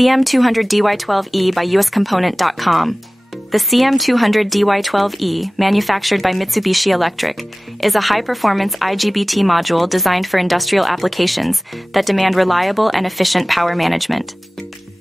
CM200DY12E by uscomponent.com. The CM200DY12E, manufactured by Mitsubishi Electric, is a high-performance IGBT module designed for industrial applications that demand reliable and efficient power management.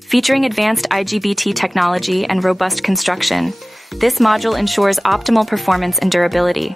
Featuring advanced IGBT technology and robust construction, this module ensures optimal performance and durability.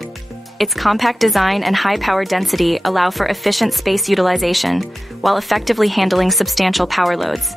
Its compact design and high power density allow for efficient space utilization while effectively handling substantial power loads.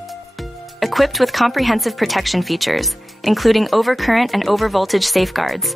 Equipped with comprehensive protection features, including overcurrent and overvoltage safeguards,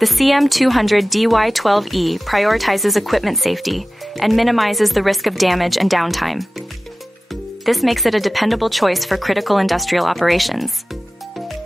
the CM200DY12E prioritizes equipment safety and minimizes the risk of damage and downtime. This makes it a dependable choice for critical industrial operations.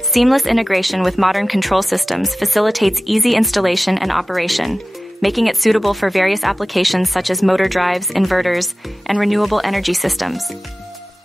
Seamless integration with modern control systems facilitates easy installation and operation, making it suitable for various applications such as motor drives, inverters, and renewable energy systems.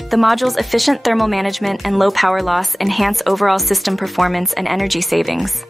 The module's efficient thermal management and low power loss enhance overall system performance and energy savings.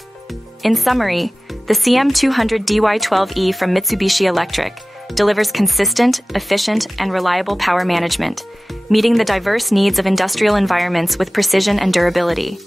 In summary, the CM200DY12E from Mitsubishi Electric delivers consistent, efficient, and reliable power management, meeting the diverse needs of industrial environments with precision and durability.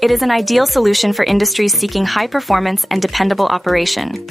It is an ideal solution for industries seeking high performance and dependable operation.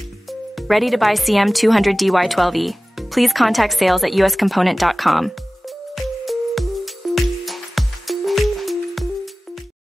Ready to buy CM200DY12E? Please contact sales at uscomponent.com.